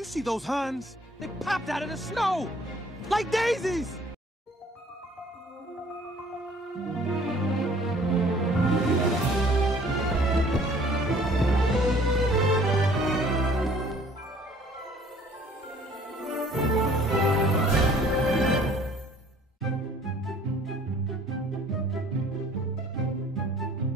you see those Huns? They popped out of the snow! Like daisies!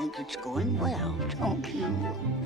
Think it's going well, don't you?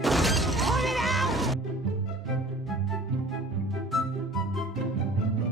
Put it out!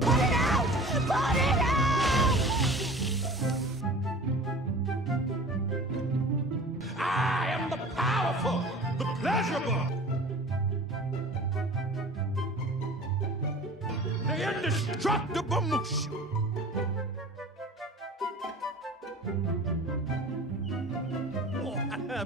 Put it out! Put it out! I am the powerful, the pleasurable, the indestructible Mushu.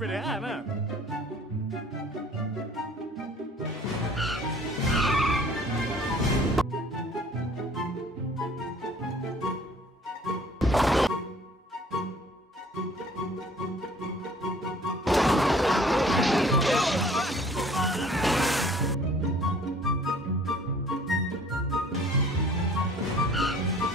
Pretty high, huh?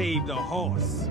Save the horse.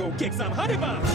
Go kick some honey buns.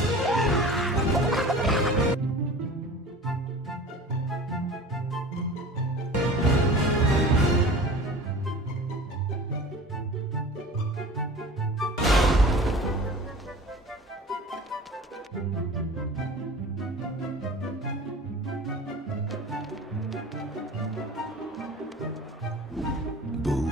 Boo.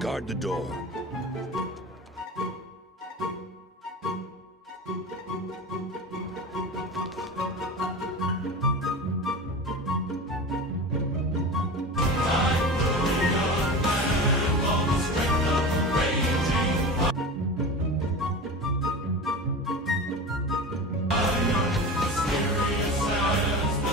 Guard the door.